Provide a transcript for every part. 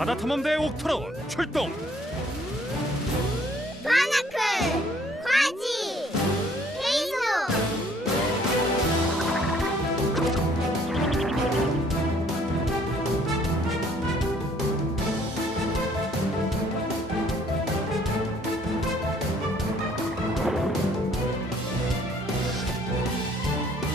바다 탐험대 옥토로 출동.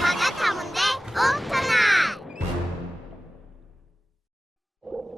바다 탐험대 옥토나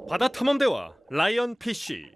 바다 탐험대와 라이언 PC.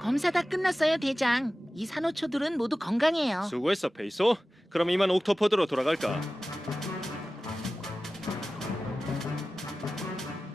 검사 다 끝났어요 대장 이 산호초들은 모두 건강해요 수고했어 페이소. 그럼 이만 옥토포드로 돌아갈까?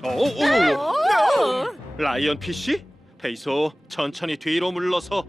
오, 오, 라이언 PC? 페이소 천천히 뒤로 물러서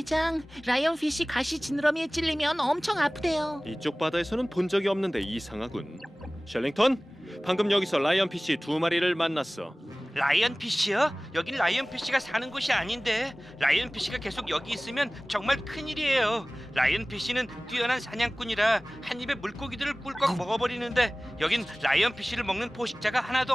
대장 라이언피쉬 가시 지느러미에 찔리면 엄청 아프대요 이쪽 바다에서는 본 적이 없는데 이상하군. 셜링턴, 방금 여기서 라이언 PC 두 마리를 만났어. 라이언 피쉬요? 여긴 라이언 피쉬가 사는 곳이 아닌데 라이언 피쉬가 계속 여기 있으면 정말 큰일이에요. 라이언 피쉬는 뛰어난 사냥꾼이라 한 입에 물고기들을 꿀꺽 먹어버리는데 여긴 라이언 피쉬를 먹는 포식자가 하나도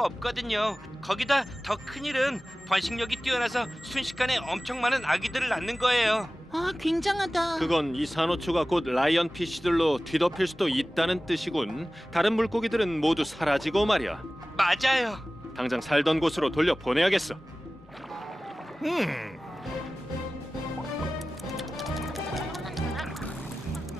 없거든요. 거기다 더 큰일은 번식력이 뛰어나서 순식간에 엄청 많은 아기들을 낳는 거예요. 아 굉장하다 그건 이 산호초가 곧 라이언 피쉬들로 뒤덮일 수도 있다는 뜻이군. 다른 물고기들은 모두 사라지고 말이야. 맞아요. 당장 살던 곳으로 돌려 보내야겠어.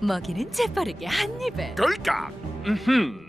먹이는 재빠르게 한 입에 그럴까? 음.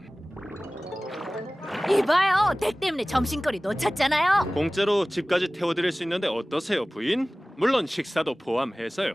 이봐요 댁 때문에 점심거리 놓쳤잖아요 공짜로 집까지 태워드릴 수 있는데 어떠세요, 부인? 물론 식사도 포함해서요.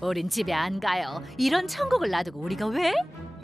우린 집에 안 가요 이런 천국을 놔두고 우리가 왜?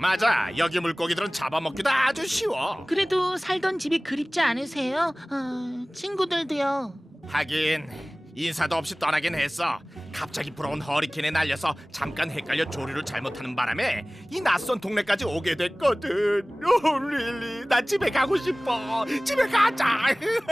맞아. 여기 물고기들은 잡아먹기도 아주 쉬워. 그래도 살던 집이 그립지 않으세요? 아, 친구들도요. 하긴 인사도 없이 떠나긴 했어. 갑자기 불어온 허리케인에 날려서 잠깐 헷갈려 조류를 잘못하는 바람에 이 낯선 동네까지 오게 됐거든. 오 릴리 나 집에 가고 싶어. 집에 가자.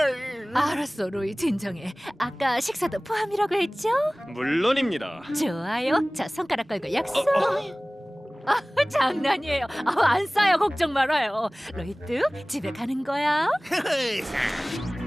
알았어 로이. 진정해. 아까 식사도 포함이라고 했죠? 물론입니다. 좋아요. 자 손가락 걸고 약속. 어, 아, 장난이에요 아, 안 싸요 걱정 말아요 로이뚜 집에 가는 거야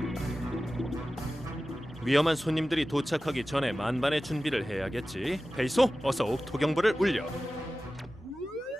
위험한 손님들이 도착하기 전에 만반의 준비를 해야겠지. 페이소, 어서 옥토 경보를 울려.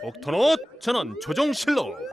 옥토노 전원 조종실로.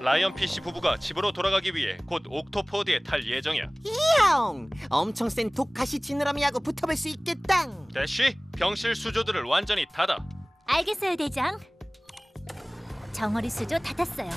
라이언 PC 부부가 집으로 돌아가기 위해 곧 옥토포드에 탈 예정이야. 형 엄청 센 독가시 지느러미하고 붙어볼 수 있겠다 대쉬 병실 수조들을 완전히 닫아. 알겠어요 대장 정어리 수조 닫았어요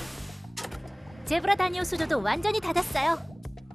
제브라 다니오 수조도 완전히 닫았어요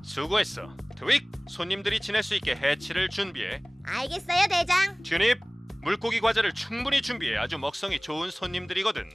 수고했어. 트윅 손님들이 지낼 수 있게 해치를 준비해. 알겠어요 대장 튜닙 물고기 과자를 충분히 준비해 아주 먹성이 좋은 손님들이거든.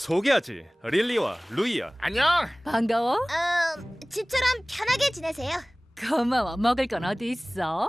소개하지. 릴리와 루이야. 안녕. 반가워. 음 집처럼 편하게 지내세요. 고마워. 먹을 건 어디 있어?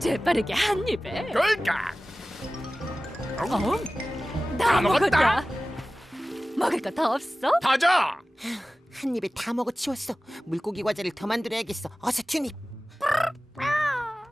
재빠르게 한 입에. 그럴까? 어? 다 다 먹었다. 먹었다? 먹을 거 더 없어? 더줘! 한 입에 다 먹어 치웠어. 물고기 과자를 더 만들어야겠어. 어서 튜닉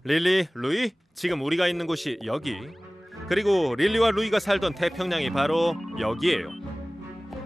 릴리, 루이 지금 우리가 있는 곳이 여기. 그리고 릴리와 루이가 살던 태평양이 바로 여기예요.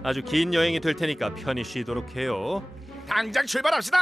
아주 긴 여행이 될 테니까 편히 쉬도록 해요. 당장 출발합시다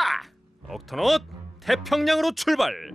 옥토넛 태평양으로 출발.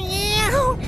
야호!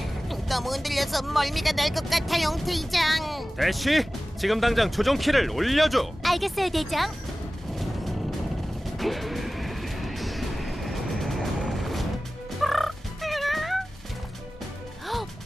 너무 흔들려서 멀미가 날 것 같아 영태이장 대쉬 지금 당장 조종키를 올려줘. 알겠어요 대장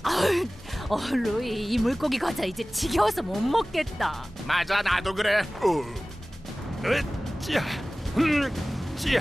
아유, 어, 로이 이 물고기 과자 이제 지겨워서 못 먹겠다. 맞아 나도 그래. 어. 으쌰, 음, 찌야,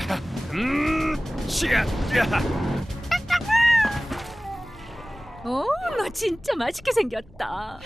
음, 찌야, 찌야. 어, 너 진짜 맛있게 생겼다.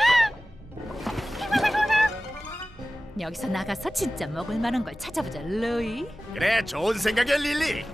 여기서 나가서 진짜 먹을 만한 걸 찾아보자, 로이. 그래 좋은 생각이야 릴리.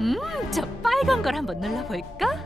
음, 저 빨간 걸 한번 눌러볼까?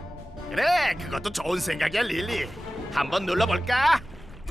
그래 그것도 좋은 생각이야 릴리. 한번 눌러볼까?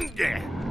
음, 예.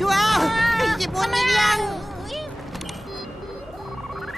우와 이게 뭔 일이야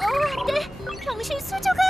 어, 안 돼. 병실 수조가.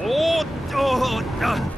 오, 어, 야.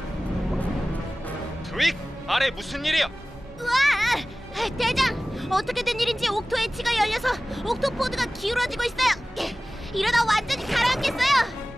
트윅, 아래 무슨 일이야? 우와! 대장, 어떻게 된 일인지 옥토 해치가 열려서 옥토포드가 기울어지고 있어요. 이러다 완전히 가라앉겠어요.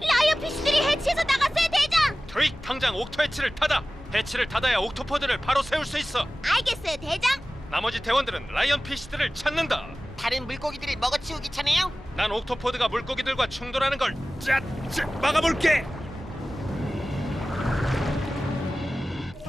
라이언 피쉬들이 해치에서 나갔어요, 대장. 트윅, 당장 옥토 해치를 타다. 해치를 닫아야 옥토포드를 바로 세울 수 있어. 알겠어요, 대장. 나머지 대원들은 라이언 피쉬들을 찾는다. 다른 물고기들을 먹어치우기 전에요 난 옥토포드가 물고기들과 충돌하는 걸 짜, 짜, 막아볼게.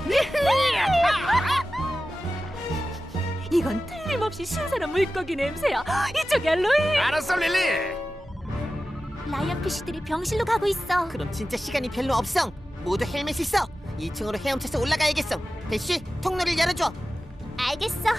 이건 틀림없이 신선한 물고기 냄새야. 이쪽이야, 로이. 알았어 릴리. 라이언 피쉬들이 병실로 가고 있어. 그럼 진짜 시간이 별로 없어 모두 헬멧을 써 2층으로 헤엄쳐서 올라가야겠어 대쉬 통로를 열어줘 알겠어.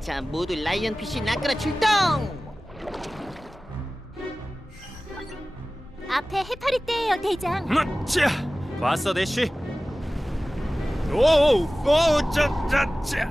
자 모두 라이언 피쉬 낚으러 출동 앞에 해파리 떼예요, 대장. 음, 짜. 왔어, 대쉬. 오, 오, 짜, 짜, 짜.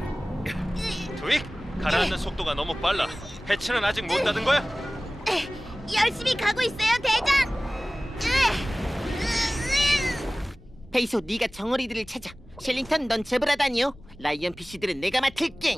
트윅, 가라앉는 속도가 너무 빨라. 해치는 아직 못 닫은 거야? 열심히 가고 있어요, 대장. 페이소 네가 정어리들을 찾아 셸링턴 넌 제브라다니요 라이언 피쉬들은 내가 맡을게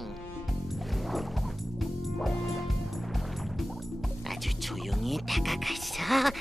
아주 조용히 다가가서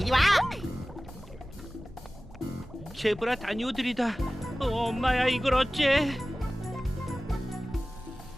이리 와 제브라 다니오들이다. 어, 엄마야 이걸 어째?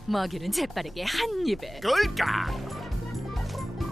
먹이는 재빠르게 한 입에. 그럴까?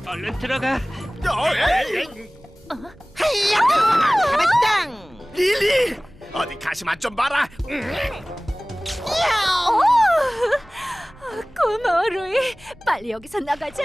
얼른 들어가. 어, 에이, 에이. 하야 잡았당 릴리 어디 가시만 좀 봐라. 음. 고마워, 로이. 빨리 여기서 나가자.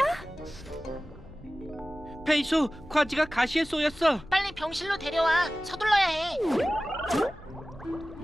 페이소 과지가 가시에 쏘였어. 빨리 병실로 데려와. 서둘러야 해.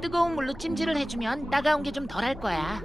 뜨거운 물로 찜질을 해주면 따가운 게 좀 덜할 거야.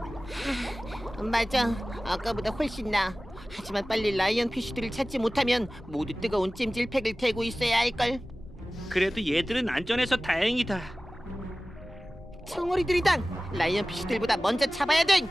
맞아. 아까보다 훨씬 나. 하지만 빨리 라이언 피쉬들을 찾지 못하면 모두 뜨거운 찜질팩을 태고 있어야 할 걸. 그래도 얘들은 안전해서 다행이다. 청어리들이당 라이언 피쉬들보다 먼저 잡아야 돼.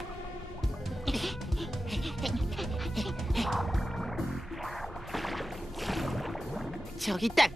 저기 있다.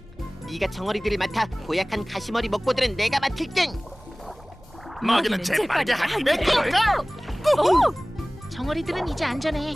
네가 정어리들을 맡아 고약한 가시머리 먹고들은 내가 맡을게. 먹이는 재빠르게 한 입에 그럴까? 오! 정어리들은 이제 안전해.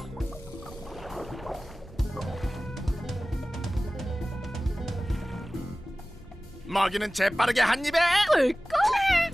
먹이는 재빠르게 한 입에.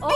오!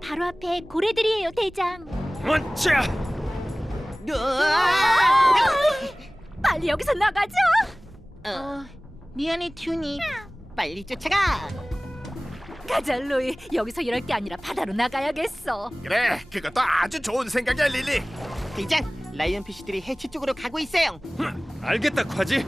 바로 앞에 고래들이에요, 대장. 음, 짜. 빨리 여기서 나가자. 어, 어, 미안해 튜니. 빨리 쫓아가 가자, 로이. 여기서 이럴 게 아니라 바다로 나가야겠어. 그래 그것도 아주 좋은 생각이야 릴리. 대장 라이언 피쉬들이 해치 쪽으로 가고 있어요 알겠다, 과지.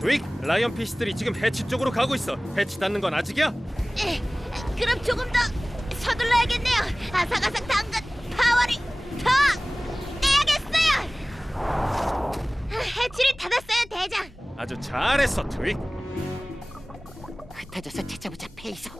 트윅, 라이언 피쉬들이 지금 해치 쪽으로 가고 있어. 해치 닫는 건 아직이야? 에, 그럼 조금 더 서둘러야겠네요. 아삭아삭 당근 파워리 더 내야겠어요. 해치를 닫았어요, 대장. 아주 잘했어, 트윅. 흩어져서 찾아보자 페이소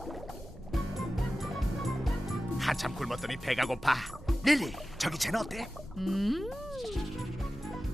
한참 굶었더니 배가 고파. 릴리 저기 쟤는 어때? 음,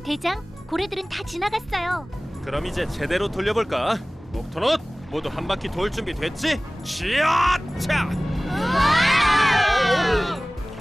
대장, 고래들은 다 지나갔어요. 그럼 이제 제대로 돌려볼까? 옥토넛 모두 한 바퀴 돌 준비 됐지? 쥐야차!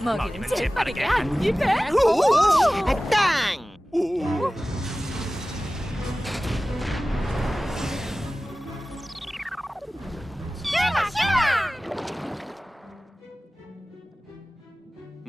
먹이는 재빠르게 한 입에. 아, 땅!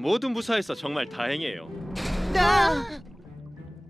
모두 무사해서 정말 다행이에요. 나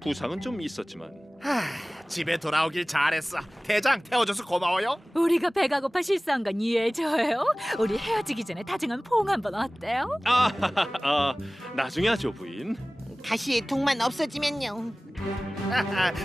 부상은 좀 있었지만 하, 집에 돌아오길 잘했어. 대장 태워줘서 고마워요. 우리가 배가 고파 실수한 건 이해해줘요. 우리 헤어지기 전에 다정한 포옹 한번 어때요? 아, 아 나중에 하죠 부인. 가시의 통만 없어지면요.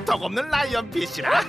덕 없는 라이언 피시라.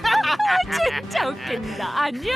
진짜 웃긴다. 안녕.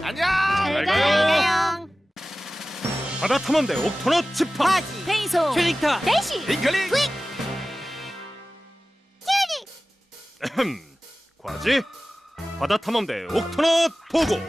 안녕. 잘 가요. 바다 탐험대 옥토너 집합. 바지. 페이소. 트릭터 대시. 잉글리. 흠, 과지 바다 탐험대 옥토너 보고.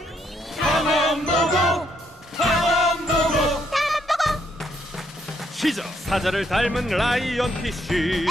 탐험 보고. 탐험 보고. 시작. 사자를 닮은 라이언 피쉬.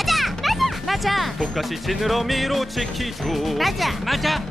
맞아. 복가시 지느러미로 지키죠. 맞아. 맞아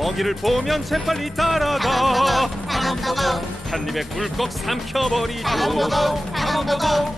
먹이를 보면 재빨리 따라가. 한 입에 꿀꺽 삼켜버리죠.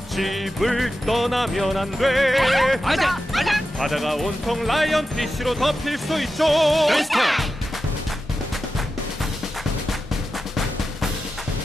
집을 떠나면 안 돼. 맞아 맞아 바다가 온통 라이언 피쉬로 덮일 수 있죠. 랜스타.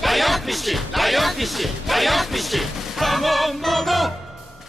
라이언 피쉬, 라이언 피쉬, 라이언 피쉬. 탐험 보고,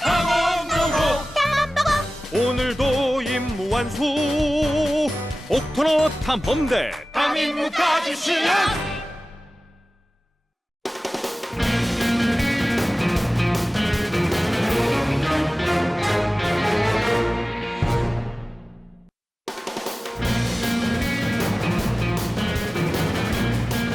탐험 보고. 오늘도 임무 완수. 옥토너 탐험대. 탐임무 가주시면